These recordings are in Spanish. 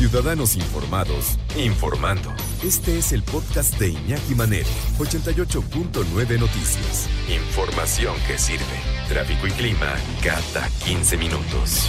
Ciudadanos informados, informando. Este es el podcast de Iñaki Manero, 88.9 Noticias. Información que sirve. Tráfico y clima cada 15 minutos.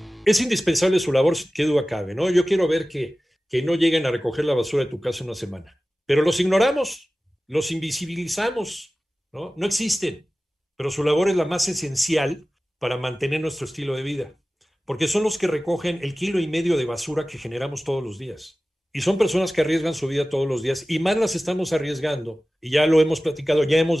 Es indispensable su labor, que duda cabe, ¿no? Yo quiero ver que, que no lleguen a recoger la basura de tu casa una semana. Pero los ignoramos, los invisibilizamos, ¿no? No existen. Pero su labor es la más esencial para mantener nuestro estilo de vida porque son los que recogen el kilo y medio de basura que generamos todos los días. Y son personas que arriesgan su vida todos los días y más las estamos arriesgando, y ya lo hemos platicado, ya hemos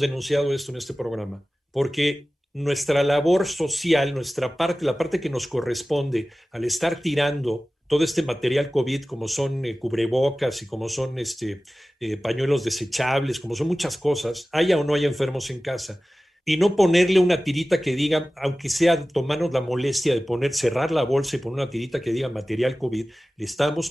denunciado esto en este programa, porque nuestra labor social, nuestra parte, la parte que nos corresponde al estar tirando todo este material COVID, como son eh, cubrebocas y como son este, eh, pañuelos desechables, como son muchas cosas, haya o no haya enfermos en casa, y no ponerle una tirita que diga, aunque sea tomarnos la molestia de poner, cerrar la bolsa y poner una tirita que diga material COVID, le estamos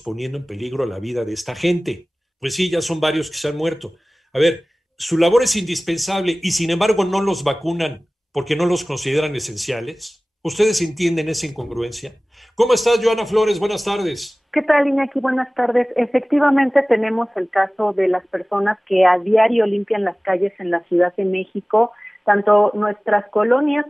poniendo en peligro la vida de esta gente. Pues sí, ya son varios que se han muerto. A ver, su labor es indispensable y sin embargo no los vacunan porque no los consideran esenciales. ¿Ustedes entienden esa incongruencia? ¿Cómo estás, Joana Flores? Buenas tardes. ¿Qué tal, Iñaki? Buenas tardes. Efectivamente, tenemos el caso de las personas que a diario limpian las calles en la Ciudad de México tanto nuestras colonias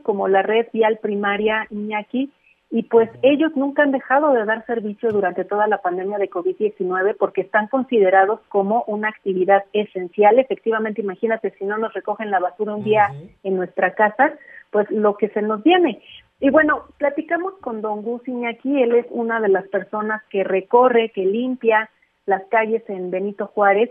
como la red vial primaria Iñaki, y pues ellos nunca han dejado de dar servicio durante toda la pandemia de COVID-19 porque están considerados como una actividad esencial. Efectivamente, imagínate si no nos recogen la basura un día en nuestra casa, pues lo que se nos viene. Y bueno, platicamos con don Gus Iñaki, él es una de las personas que recorre, que limpia, las calles en Benito Juárez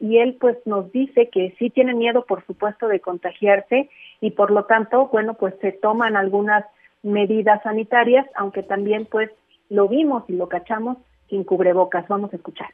y él pues nos dice que sí tiene miedo por supuesto de contagiarse y por lo tanto bueno pues se toman algunas medidas sanitarias aunque también pues lo vimos y lo cachamos sin cubrebocas. Vamos a escuchar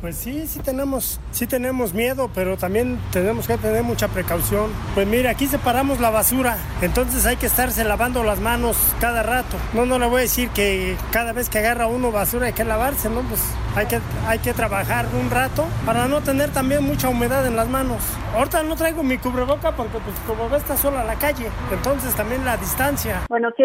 pues sí, sí tenemos, sí tenemos miedo, pero también tenemos que tener mucha precaución. Pues mire, aquí separamos la basura, entonces hay que estarse lavando las manos cada rato. No, no le voy a decir que cada vez que agarra uno basura hay que lavarse, ¿no? Pues hay que, hay que trabajar un rato para no tener también mucha humedad en las manos. Ahorita no traigo mi cubreboca porque pues como ve está sola la calle, entonces también la distancia. Bueno, sí,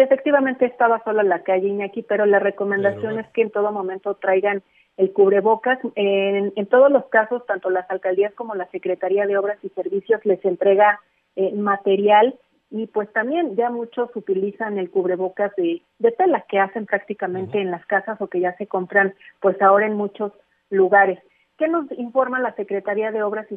efectivamente estaba sola la calle, Iñaki, pero la recomendación es que en todo momento traigan el cubrebocas. En, en, todos los casos, tanto las alcaldías como la Secretaría de Obras y Servicios les entrega eh, material y pues también ya muchos utilizan el cubrebocas de, de tela que hacen prácticamente en las casas o que ya se compran pues ahora en muchos lugares. ¿Qué nos informa la Secretaría de Obras y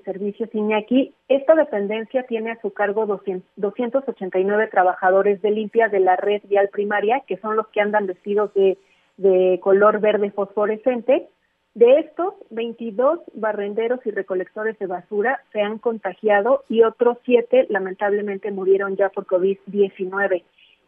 Servicios, Iñaki? Esta dependencia tiene a su cargo 200, 289 trabajadores de limpia de la red vial primaria, que son los que andan vestidos de de color verde fosforescente. De estos, 22 barrenderos y recolectores de basura se han contagiado y otros siete lamentablemente murieron ya por COVID-19.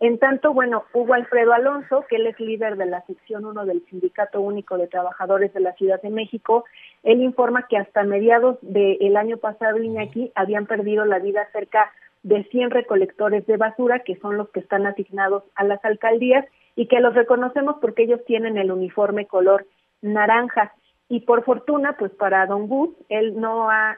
En tanto, bueno, Hugo Alfredo Alonso, que él es líder de la sección 1 del Sindicato Único de Trabajadores de la Ciudad de México, él informa que hasta mediados del año pasado, Iñaki, habían perdido la vida cerca de 100 recolectores de basura, que son los que están asignados a las alcaldías, y que los reconocemos porque ellos tienen el uniforme color naranja. Y por fortuna, pues para Don Gus, él no ha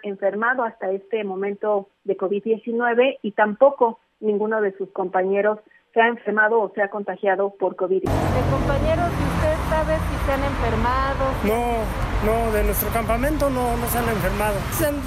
enfermado hasta este momento de COVID-19 y tampoco ninguno de sus compañeros se ha enfermado o se ha contagiado por COVID. ¿De compañeros usted sabe si se han enfermado? No, no, de nuestro campamento no, no se han enfermado.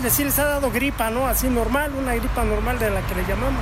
Sí les ha dado gripa, ¿no? Así normal, una gripa normal de la que le llamamos.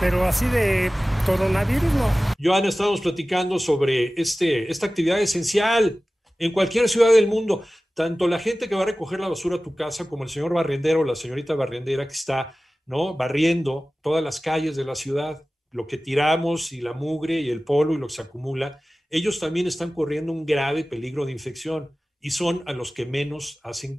Pero así de coronavirus no. Joan, estamos platicando sobre este, esta actividad esencial en cualquier ciudad del mundo. Tanto la gente que va a recoger la basura a tu casa como el señor barrendero o la señorita barrendera que está ¿no? barriendo todas las calles de la ciudad, lo que tiramos y la mugre y el polvo y lo que se acumula, ellos también están corriendo un grave peligro de infección y son a los que menos hacen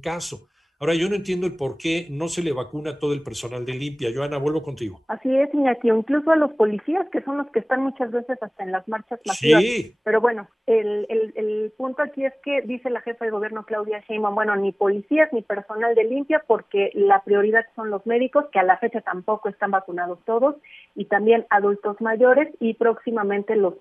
caso. Ahora, yo no entiendo el por qué no se le vacuna a todo el personal de limpia. Joana, vuelvo contigo. Así es, Iñaki, incluso a los policías, que son los que están muchas veces hasta en las marchas masivas. Sí. Pero bueno, el, el, el punto aquí es que dice la jefa de gobierno Claudia Sheinbaum, bueno, ni policías ni personal de limpia, porque la prioridad son los médicos, que a la fecha tampoco están vacunados todos, y también adultos mayores y próximamente los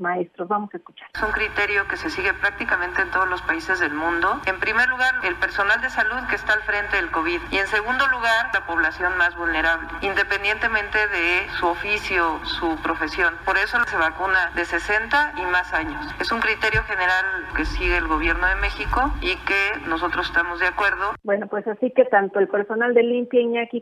maestros. Vamos a escuchar. Es un criterio que se sigue prácticamente en todos los países del mundo. En primer lugar, el personal de salud que está al frente del COVID y en segundo lugar, la población más vulnerable, independientemente de su oficio, su profesión. Por eso se vacuna de 60 y más años. Es un criterio general que sigue el gobierno de México y que nosotros estamos de acuerdo. Bueno, pues así que tanto el personal de limpia Iñaki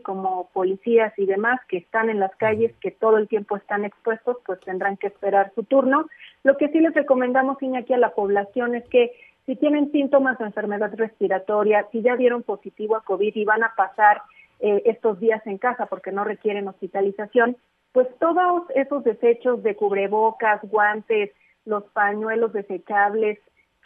como policías y demás que están en las calles, que todo el tiempo están expuestos, pues tendrán que esperar su turno. Lo que sí les recomendamos Iñaki a la población es que si tienen síntomas de enfermedad respiratoria, si ya dieron positivo a COVID y van a pasar eh, estos días en casa porque no requieren hospitalización, pues todos esos desechos de cubrebocas, guantes, los pañuelos desechables,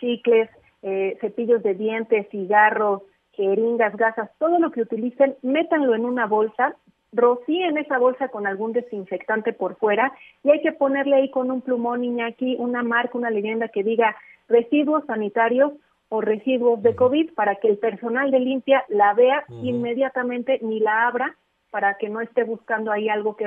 chicles, eh, cepillos de dientes, cigarros, jeringas, gasas, todo lo que utilicen, métanlo en una bolsa, rocíen esa bolsa con algún desinfectante por fuera y hay que ponerle ahí con un plumón, Iñaki, una marca, una leyenda que diga residuos sanitarios o residuos de COVID para que el personal de limpia la vea inmediatamente ni la abra para que no esté buscando ahí algo que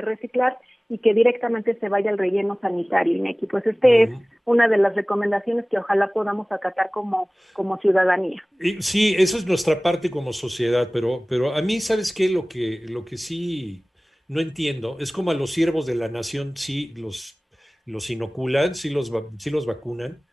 reciclar y que directamente se vaya al relleno sanitario, Iñaki. Pues este es una de las recomendaciones que ojalá podamos acatar como, como ciudadanía. Sí, eso es nuestra parte como sociedad, pero, pero a mí, ¿sabes qué? Lo que, lo que sí no entiendo es como a los siervos de la nación sí los, los inoculan, sí los, sí los vacunan,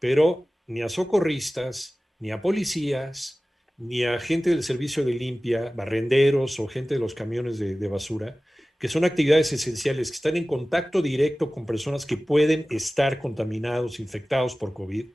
pero ni a socorristas, ni a policías, ni a gente del servicio de limpia, barrenderos o gente de los camiones de, de, basura, que son actividades esenciales, que están en contacto directo con personas que pueden estar contaminados, infectados por COVID,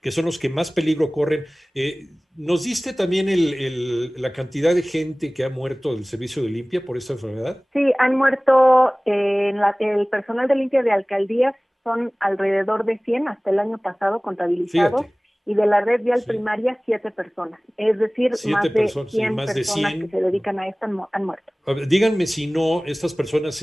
que son los que más peligro corren. Eh, ¿Nos diste también el, el, la cantidad de gente que ha muerto del servicio de limpia por esta enfermedad? Sí, han muerto eh, en la, el personal de limpia de alcaldías son alrededor de 100 hasta el año pasado contabilizados. Fíjate. Y de la red vial sí. primaria, siete personas. Es decir, más de, personas, 100 sí, más de 100 personas que se dedican a esto han, han muerto. Ver, díganme si no, estas personas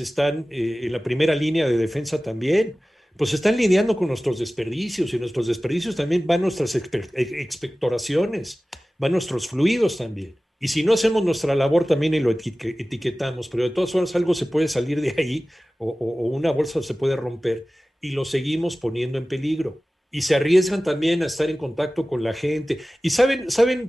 están eh, en la primera línea de defensa también. Pues están lidiando con nuestros desperdicios y nuestros desperdicios también van nuestras expectoraciones, van nuestros fluidos también. Y si no hacemos nuestra labor también y lo etiquetamos, pero de todas formas algo se puede salir de ahí o, o, o una bolsa se puede romper y lo seguimos poniendo en peligro y se arriesgan también a estar en contacto con la gente. ¿Y saben, saben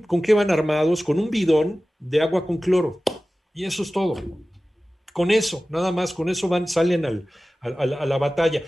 con qué van armados? Con un bidón de agua con cloro. Y eso es todo. Con eso, nada más, con eso van, salen al, a, la batalla.